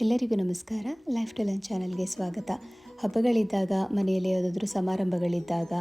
ಎಲ್ಲರಿಗೂ ನಮಸ್ಕಾರ. ಲೈಫ್ ಟೆಲನ್ ಚಾನಲ್ಗೆ ಸ್ವಾಗತ. ಹಬ್ಬಗಳಿದ್ದಾಗ, ಮನೆಯಲ್ಲಿ ಯಾವುದಾದ್ರೂ ಸಮಾರಂಭಗಳಿದ್ದಾಗ,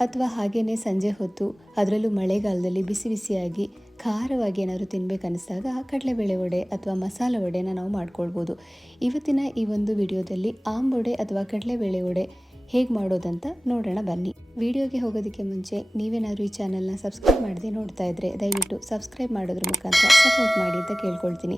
ಅಥವಾ ಹಾಗೆಯೇ ಸಂಜೆ ಹೊತ್ತು, ಅದರಲ್ಲೂ ಮಳೆಗಾಲದಲ್ಲಿ ಬಿಸಿ ಬಿಸಿಯಾಗಿ ಖಾರವಾಗಿ ಏನಾದರೂ ತಿನ್ನಬೇಕನ್ನಿಸ್ದಾಗ ಕಡಲೆಬೇಳೆ ವಡೆ ಅಥವಾ ಮಸಾಲ ವಡೆನ ನಾವು ಮಾಡ್ಕೊಳ್ಬೋದು. ಇವತ್ತಿನ ಈ ಒಂದು ವಿಡಿಯೋದಲ್ಲಿ ಆಂಬೊಡೆ ಅಥವಾ ಕಡಲೆಬೇಳೆ ವಡೆ ಹೇಗೆ ಮಾಡೋದಂತ ನೋಡೋಣ ಬನ್ನಿ. ವಿಡಿಯೋಗೆ ಹೋಗೋದಕ್ಕೆ ಮುಂಚೆ ನೀವೇನಾದರೂ ಈ ಚಾನಲ್ನ ಸಬ್ಸ್ಕ್ರೈಬ್ ಮಾಡದೆ ನೋಡ್ತಾ ಇದ್ದರೆ ದಯವಿಟ್ಟು ಸಬ್ಸ್ಕ್ರೈಬ್ ಮಾಡೋದ್ರ ಮುಖಾಂತರ ಸಪೋರ್ಟ್ ಮಾಡಿ ಅಂತ ಕೇಳ್ಕೊಳ್ತೀನಿ.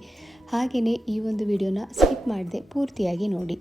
ಹಾಗೆಯೇ ಈ ಒಂದು ವಿಡಿಯೋನ ಸ್ಕಿಪ್ ಮಾಡದೆ ಪೂರ್ತಿಯಾಗಿ ನೋಡಿ.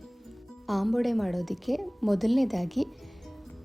ಆಂಬೊಡೆ ಮಾಡೋದಕ್ಕೆ ಮೊದಲನೇದಾಗಿ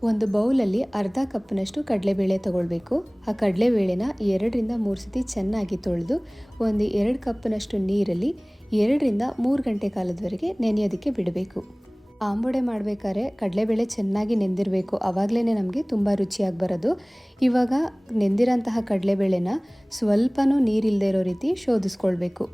ಒಂದು ಬೌಲಲ್ಲಿ ಅರ್ಧ ಕಪ್ನಷ್ಟು ಕಡಲೆಬೇಳೆ ತೊಗೊಳ್ಬೇಕು. ಆ ಕಡಲೆಬೇಳೆನ ಎರಡರಿಂದ ಮೂರು ಸತಿ ಚೆನ್ನಾಗಿ ತೊಳೆದು ಒಂದು ಎರಡು ಕಪ್ನಷ್ಟು ನೀರಲ್ಲಿ ಎರಡರಿಂದ ಮೂರು ಗಂಟೆ ಕಾಲದವರೆಗೆ ನೆನೆಯೋದಕ್ಕೆ ಬಿಡಬೇಕು. ಆಂಬೊಡೆ ಮಾಡಬೇಕಾದ್ರೆ ಕಡಲೆಬೇಳೆ ಚೆನ್ನಾಗಿ ನೆಂದಿರಬೇಕು. ಆವಾಗಲೇ ನಮಗೆ ತುಂಬ ರುಚಿಯಾಗಿ ಬರೋದು. ಇವಾಗ ನೆಂದಿರೋಂತಹ ಕಡಲೆಬೇಳೆನ ಸ್ವಲ್ಪನೂ ನೀರಿಲ್ಲದೆ ಇರೋ ರೀತಿ ಶೋಧಿಸ್ಕೊಳ್ಬೇಕು.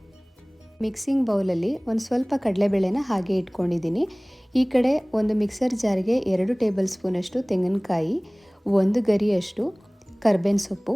ಮಿಕ್ಸಿಂಗ್ ಬೌಲಲ್ಲಿ ಒಂದು ಸ್ವಲ್ಪ ಕಡಲೆಬೇಳೆನ ಹಾಗೆ ಇಟ್ಕೊಂಡಿದ್ದೀನಿ ಈ ಕಡೆ ಒಂದು ಮಿಕ್ಸರ್ ಜಾರಿಗೆ ಎರಡು ಟೇಬಲ್ ಸ್ಪೂನಷ್ಟು ತೆಂಗಿನಕಾಯಿ, ಒಂದು ಗರಿಯಷ್ಟು ಕರ್ಬೇವಿನ ಸೊಪ್ಪು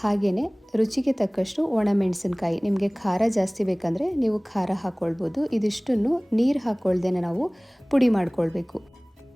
ಹಾಗೆಯೇ ರುಚಿಗೆ ತಕ್ಕಷ್ಟು ಒಣಮೆಣಸಿನ್ಕಾಯಿ. ನಿಮಗೆ ಖಾರ ಜಾಸ್ತಿ ಬೇಕಂದರೆ ನೀವು ಖಾರ ಹಾಕ್ಕೊಳ್ಬೋದು ಇದಿಷ್ಟನ್ನು ನೀರು ಹಾಕ್ಕೊಳ್ದೇ ನಾವು ಪುಡಿ ಮಾಡ್ಕೊಳ್ಬೇಕು.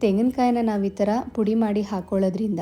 ತೆಂಗಿನಕಾಯಿನ ನಾವು ಈ ಥರ ಪುಡಿ ಮಾಡಿ ಹಾಕ್ಕೊಳ್ಳೋದ್ರಿಂದ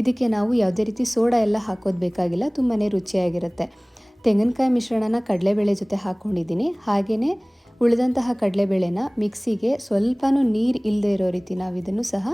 ಇದಕ್ಕೆ ನಾವು ಯಾವುದೇ ರೀತಿ ಸೋಡಾ ಎಲ್ಲ ಹಾಕೋದು ಬೇಕಾಗಿಲ್ಲ ತುಂಬಾ ರುಚಿಯಾಗಿರುತ್ತೆ. ತೆಂಗಿನಕಾಯಿ ಮಿಶ್ರಣನ ಕಡಲೆಬೇಳೆ ಜೊತೆ ಹಾಕ್ಕೊಂಡಿದ್ದೀನಿ ಹಾಗೆಯೇ ಉಳಿದಂತಹ ಕಡಲೆಬೇಳೆನ ಮಿಕ್ಸಿಗೆ ಸ್ವಲ್ಪನೂ ನೀರು ಇಲ್ಲದೆ ಇರೋ ರೀತಿ ನಾವು ಇದನ್ನು ಸಹ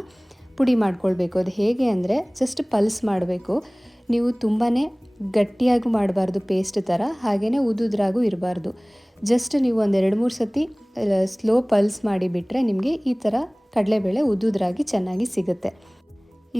ಪುಡಿ ಮಾಡ್ಕೊಳ್ಬೇಕು. ಅದು ಹೇಗೆ ಅಂದರೆ ಜಸ್ಟ್ ಪಲ್ಸ್ ಮಾಡಬೇಕು. ನೀವು ತುಂಬಾ ಗಟ್ಟಿಯಾಗಿ ಮಾಡಬಾರ್ದು ಪೇಸ್ಟ್ ಥರ ಹಾಗೆಯೇ ಉದುದ್ರಾಗೂ ಇರಬಾರ್ದು. ಜಸ್ಟ್ ನೀವು ಎರಡು ಮೂರು ಸತಿ ಸ್ಲೋ ಪಲ್ಸ್ ಮಾಡಿಬಿಟ್ರೆ ನಿಮಗೆ ಈ ಥರ ಕಡಲೆಬೇಳೆ ಉದುದ್ರಾಗಿ ಚೆನ್ನಾಗಿ ಸಿಗುತ್ತೆ.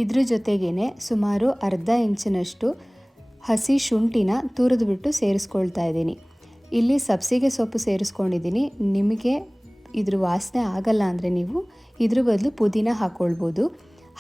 ಇದ್ರ ಜೊತೆಗೇ ಸುಮಾರು ಅರ್ಧ ಇಂಚಿನಷ್ಟು ಹಸಿ ಶುಂಠಿನ ತುರಿದ್ಬಿಟ್ಟು ಸೇರಿಸ್ಕೊಳ್ತಾ ಇದ್ದೀನಿ. ಇಲ್ಲಿ ಸಬ್ಸಿಗೆ ಸೊಪ್ಪು ಸೇರಿಸ್ಕೊಂಡಿದ್ದೀನಿ. ನಿಮಗೆ ಇದ್ರ ವಾಸನೆ ಆಗಲ್ಲ ಅಂದರೆ ನೀವು ಇದ್ರ ಬದಲು ಪುದೀನ ಹಾಕ್ಕೊಳ್ಬೋದು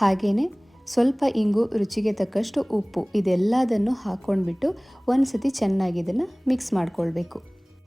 ಹಾಗೆಯೇ ಸ್ವಲ್ಪ ಇಂಗು ರುಚಿಗೆ ತಕ್ಕಷ್ಟು ಉಪ್ಪು, ಇದೆಲ್ಲದನ್ನು ಹಾಕ್ಕೊಂಡ್ಬಿಟ್ಟು ಒಂದು ಸತಿ ಚೆನ್ನಾಗಿ ಇದನ್ನು ಮಿಕ್ಸ್ ಮಾಡ್ಕೊಳ್ಬೇಕು.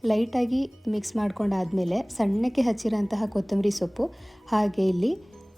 ಲೈಟಾಗಿ ಮಿಕ್ಸ್ ಮಾಡ್ಕೊಂಡಾದಮೇಲೆ ಸಣ್ಣಕ್ಕೆ ಹಚ್ಚಿರೋಂತಹ ಕೊತ್ತಂಬರಿ ಸೊಪ್ಪು, ಹಾಗೆ ಇಲ್ಲಿ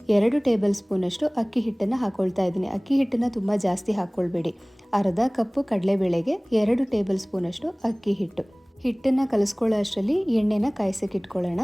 ಎರಡು ಟೇಬಲ್ ಸ್ಪೂನಷ್ಟು ಅಕ್ಕಿ ಹಿಟ್ಟನ್ನು ಹಾಕ್ಕೊಳ್ತಾ ಇದ್ದೀನಿ. ಅಕ್ಕಿ ಹಿಟ್ಟನ್ನು ತುಂಬ ಜಾಸ್ತಿ ಹಾಕ್ಕೊಳ್ಬೇಡಿ. ಅರ್ಧ ಕಪ್ಪು ಕಡಲೆಬೇಳೆಗೆ ಎರಡು ಟೇಬಲ್ ಸ್ಪೂನಷ್ಟು ಅಕ್ಕಿ ಹಿಟ್ಟು. ಹಿಟ್ಟನ್ನು ಕಲಿಸ್ಕೊಳ್ಳೋ ಅಷ್ಟರಲ್ಲಿ ಎಣ್ಣೆನ ಕಾಯಿಸಕ್ಕೆ ಇಟ್ಕೊಳ್ಳೋಣ.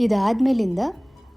ಇದಾದಮೇಲಿಂದ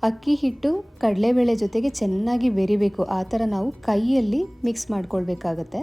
ಅಕ್ಕಿ ಹಿಟ್ಟು ಕಡಲೆಬೇಳೆ ಜೊತೆಗೆ ಚೆನ್ನಾಗಿ ಬೆರಿಬೇಕು. ಆ ಥರ ನಾವು ಕೈಯಲ್ಲಿ ಮಿಕ್ಸ್ ಮಾಡ್ಕೊಳ್ಬೇಕಾಗತ್ತೆ.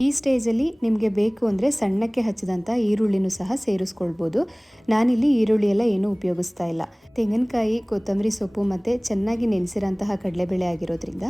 ಈ ಸ್ಟೇಜಲ್ಲಿ ನಿಮಗೆ ಬೇಕು ಅಂದರೆ ಸಣ್ಣಕ್ಕೆ ಹಚ್ಚಿದಂಥ ಈರುಳ್ಳಿನೂ ಸಹ ಸೇರಿಸ್ಕೊಳ್ಬೋದು. ನಾನಿಲ್ಲಿ ಈರುಳ್ಳಿ ಎಲ್ಲ ಏನೂ ಉಪಯೋಗಿಸ್ತಾ ಇಲ್ಲ. ತೆಂಗಿನಕಾಯಿ, ಕೊತ್ತಂಬರಿ ಸೊಪ್ಪು ಮತ್ತು ಚೆನ್ನಾಗಿ ನೆನೆಸಿರೋಂತಹ ಕಡಲೆಬೇಳೆ ಆಗಿರೋದ್ರಿಂದ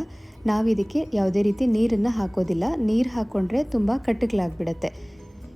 ನಾವು ಇದಕ್ಕೆ ಯಾವುದೇ ರೀತಿ ನೀರನ್ನು ಹಾಕೋದಿಲ್ಲ. ನೀರು ಹಾಕ್ಕೊಂಡ್ರೆ ತುಂಬ ಕಟ್ಟಕ್ಲಾಗ್ಬಿಡತ್ತೆ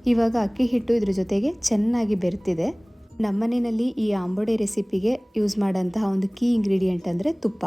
ಇವಾಗ ಅಕ್ಕಿ ಹಿಟ್ಟು ಇದ್ರ ಜೊತೆಗೆ ಚೆನ್ನಾಗಿ ಬೆರ್ತಿದೆ. ನಮ್ಮನೆಯಲ್ಲಿ ಈ ಆಂಬೋಡೆ ರೆಸಿಪಿಗೆ ಯೂಸ್ ಮಾಡೋಂತಹ ಒಂದು ಕೀ ಇಂಗ್ರೀಡಿಯೆಂಟ್ ಅಂದರೆ ತುಪ್ಪ.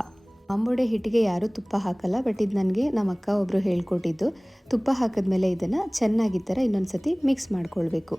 ಆಂಬೋಡೆ ಹಿಟ್ಟಿಗೆ ಯಾರೂ ತುಪ್ಪ ಹಾಕಲ್ಲ ಬಟ್ ಇದು ನನಗೆ ನಮ್ಮ ಅಕ್ಕ ಒಬ್ಬರು ಹೇಳ್ಕೊಟ್ಟಿದ್ದು. ತುಪ್ಪ ಹಾಕಿದ್ಮೇಲೆ ಇದನ್ನು ಚೆನ್ನಾಗಿ ಥರ ಇನ್ನೊಂದು ಸತಿ ಮಿಕ್ಸ್ ಮಾಡ್ಕೊಳ್ಬೇಕು.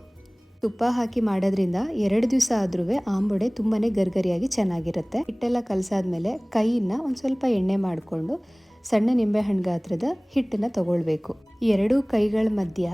ತುಪ್ಪ ಹಾಕಿ ಮಾಡೋದ್ರಿಂದ ಎರಡು ದಿವಸ ಆದ್ರೂ ಆಂಬೋಡೆ ತುಂಬಾ ಗರ್ಗರಿಯಾಗಿ ಚೆನ್ನಾಗಿರುತ್ತೆ. ಹಿಟ್ಟೆಲ್ಲ ಕಲಸಾದ್ಮೇಲೆ ಕೈಯನ್ನು ಒಂದು ಸ್ವಲ್ಪ ಎಣ್ಣೆ ಮಾಡಿಕೊಂಡು ಸಣ್ಣ ನಿಂಬೆ ಹಣ್ಣು ಗಾತ್ರದ ಹಿಟ್ಟನ್ನು ತಗೊಳ್ಬೇಕು. ಎರಡೂ ಕೈಗಳ ಮಧ್ಯ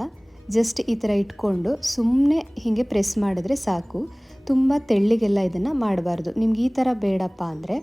ಜಸ್ಟ್ ಈ ಥರ ಇಟ್ಕೊಂಡು ಸುಮ್ಮನೆ ಹೀಗೆ ಪ್ರೆಸ್ ಮಾಡಿದ್ರೆ ಸಾಕು. ತುಂಬ ತೆಳ್ಳಿಗೆಲ್ಲ ಇದನ್ನು ಮಾಡಬಾರ್ದು. ನಿಮ್ಗೆ ಈ ಥರ ಬೇಡಪ್ಪ ಅಂದರೆ,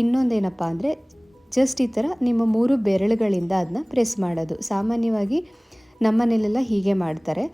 ಇನ್ನೊಂದೇನಪ್ಪ ಅಂದರೆ ಜಸ್ಟ್ ಈ ಥರ ನಿಮ್ಮ ಮೂರು ಬೆರಳುಗಳಿಂದ ಅದನ್ನ ಪ್ರೆಸ್ ಮಾಡೋದು. ಸಾಮಾನ್ಯವಾಗಿ ನಮ್ಮನೇಲೆಲ್ಲ ಹೀಗೆ ಮಾಡ್ತಾರೆ.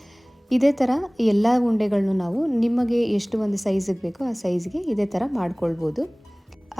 ಇದೇ ಥರ ಎಲ್ಲ ಉಂಡೆಗಳನ್ನು ನಾವು ನಿಮಗೆ ಎಷ್ಟು ಒಂದು ಸೈಜಿಗೆ ಬೇಕೋ ಆ ಸೈಜ್ಗೆ ಇದೇ ಥರ ಮಾಡ್ಕೊಳ್ಬೋದು.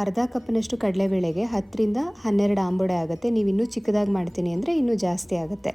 ಅರ್ಧ ಕಪ್ನಷ್ಟು ಕಡಲೆಬೇಳೆಗೆ ಹತ್ತರಿಂದ ಹನ್ನೆರಡು ಆಂಬೊಡೆ ಆಗುತ್ತೆ. ನೀವು ಇನ್ನೂ ಚಿಕ್ಕದಾಗಿ ಮಾಡ್ತೀನಿ ಅಂದರೆ ಇನ್ನೂ ಜಾಸ್ತಿ ಆಗುತ್ತೆ.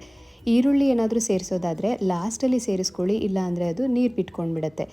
ಈರುಳ್ಳಿ ಏನಾದರೂ ಸೇರಿಸೋದಾದರೆ ಲಾಸ್ಟಲ್ಲಿ ಸೇರಿಸ್ಕೊಳ್ಳಿ, ಇಲ್ಲ ಅಂದರೆ ಅದು ನೀರು ಬಿಟ್ಕೊಂಡ್ಬಿಡತ್ತೆ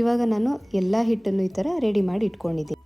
ಇವಾಗ ನಾನು ಎಲ್ಲ ಹಿಟ್ಟನ್ನು ಈ ಥರ ರೆಡಿ ಮಾಡಿ ಇಟ್ಕೊಂಡಿದ್ದೀನಿ.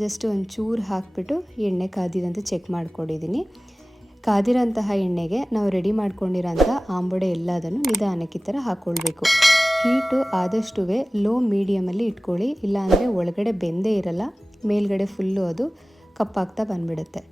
ಜಸ್ಟ್ ಒಂದು ಚೂರು ಹಾಕ್ಬಿಟ್ಟು ಎಣ್ಣೆ ಕಾದಿದಂತ ಚೆಕ್ ಮಾಡ್ಕೊಂಡಿದ್ದೀನಿ. ಕಾದಿರೋಂತಹ ಎಣ್ಣೆಗೆ ನಾವು ರೆಡಿ ಮಾಡ್ಕೊಂಡಿರೋಂಥ ಆಂಬೊಡೆ ಎಲ್ಲದನ್ನು ನಿಧಾನಕ್ಕೆ ಈ ಥರ ಹಾಕ್ಕೊಳ್ಬೇಕು ಹೀಟು ಆದಷ್ಟು ಲೋ ಮೀಡಿಯಮಲ್ಲಿ ಇಟ್ಕೊಳ್ಳಿ ಇಲ್ಲಾಂದರೆ ಒಳಗಡೆ ಬೆಂದೇ ಇರಲ್ಲ, ಮೇಲ್ಗಡೆ ಫುಲ್ಲು ಅದು ಕಪ್ಪಾಗ್ತಾ ಬಂದ್ಬಿಡುತ್ತೆ.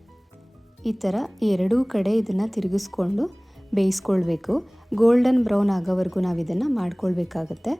ಈ ಥರ ಎರಡೂ ಕಡೆ ಇದನ್ನು ತಿರುಗಿಸ್ಕೊಂಡು ಬೇಯಿಸ್ಕೊಳ್ಬೇಕು. ಗೋಲ್ಡನ್ ಬ್ರೌನ್ ಆಗೋವರೆಗೂ ನಾವು ಇದನ್ನು ಮಾಡ್ಕೊಳ್ಬೇಕಾಗತ್ತೆ.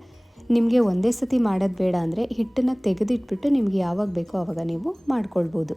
ನಿಮಗೆ ಒಂದೇ ಸತಿ ಮಾಡೋದು ಬೇಡ ಅಂದರೆ ಹಿಟ್ಟನ್ನು ತೆಗೆದಿಟ್ಬಿಟ್ಟು ನಿಮಗೆ ಯಾವಾಗ ಬೇಕೋ ಆವಾಗ ನೀವು ಮಾಡ್ಕೊಳ್ಬೋದು.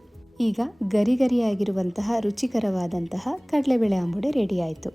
ಈಗ ಗರಿ ಗರಿಯಾಗಿರುವಂತಹ ರುಚಿಕರವಾದಂತಹ ಕಡಲೆಬೇಳೆ ಆಂಬುಡೆ ರೆಡಿ ಆಯಿತು.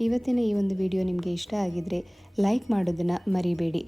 ಇವತ್ತಿನ ಈ ಒಂದು ವಿಡಿಯೋ ನಿಮಗೆ ಇಷ್ಟ ಆಗಿದರೆ ಲೈಕ್ ಮಾಡೋದನ್ನು ಮರಿಬೇಡಿ.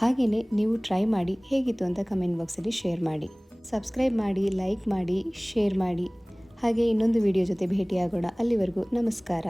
ಹಾಗೆಯೇ ನೀವು ಟ್ರೈ ಮಾಡಿ ಹೇಗಿತ್ತು ಅಂತ ಕಮೆಂಟ್ ಬಾಕ್ಸಲ್ಲಿ ಶೇರ್ ಮಾಡಿ. ಸಬ್ಸ್ಕ್ರೈಬ್ ಮಾಡಿ, ಲೈಕ್ ಮಾಡಿ, ಶೇರ್ ಮಾಡಿ. ಹಾಗೆ ಇನ್ನೊಂದು ವಿಡಿಯೋ ಜೊತೆ ಭೇಟಿಯಾಗೋಣ. ಅಲ್ಲಿವರೆಗೂ ನಮಸ್ಕಾರ.